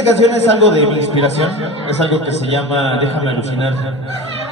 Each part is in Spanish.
siguiente canción es algo de mi inspiración, es algo que se llama Déjame alucinar.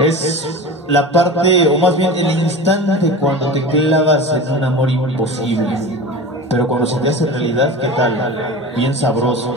Es la parte, o más bien el instante cuando te clavas en un amor imposible. Pero cuando se te hace realidad, ¿qué tal? Bien sabroso.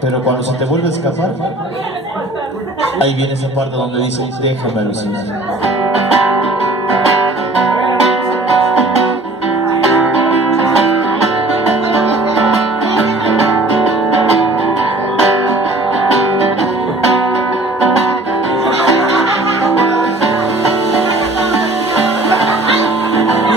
Pero cuando se te vuelve a escapar, ahí viene esa parte donde dice, déjame alucinar.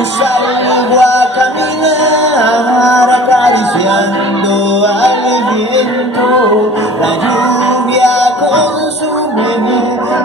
Salgo a caminar acariciando al viento. La lluvia consume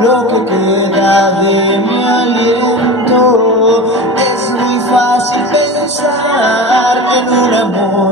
lo que queda de mi aliento. Es muy fácil pensar en un amor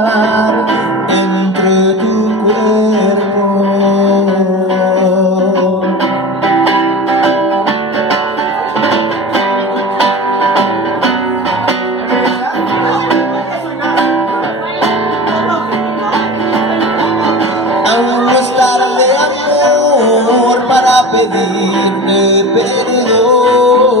para pedirte perdón.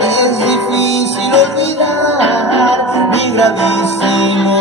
Es difícil olvidar mi gravísimo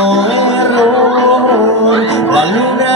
error. La luna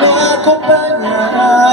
me acompaña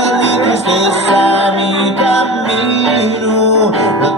en mi tristeza, mi camino.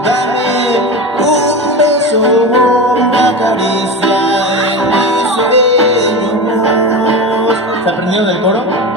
Dame un beso, una caricia en mis sueños. ¿Se aprendieron el coro?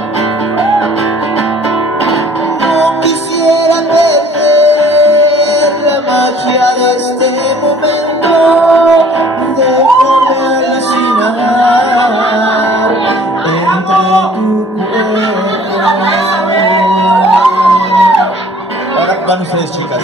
Van ustedes, chicas.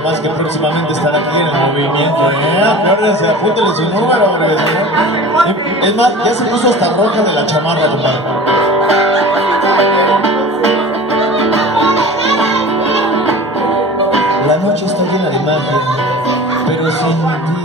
Más que próximamente estará aquí en el movimiento. ¿eh? Acuérdense, apúntenle su número, si no- Es más, ya se puso hasta roja de la chamarra, compadre. La noche está llena de magia, pero sin ti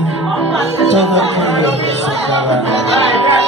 todo aquello se acaba.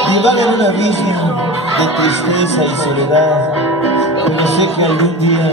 Divaga en un abismo de tristeza y soledad, pero sé que algún día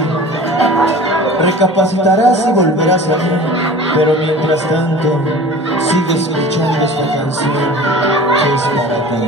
Recapacitarás y volverás a mí, pero mientras tanto, sigue escuchando esta canción que es para ti.